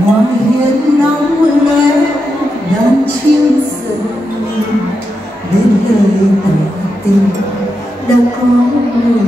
ngoài hiên nắng lẽ, đàn chim dần nhìn đến lời tỏ tình đã có người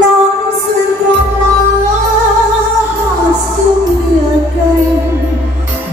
nắng xuyên qua lá, hạ xuống lìa cây.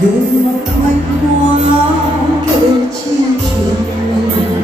Đêm một quanh hoa, kể chia chuyện. Mình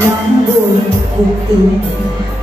nắng buồn cuộc tình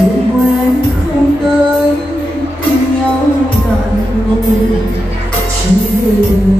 người quen không tới nhau tận cùng chỉ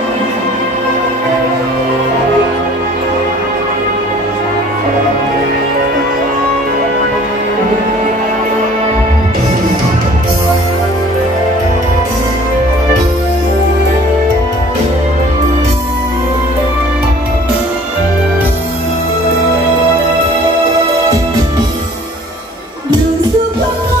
love.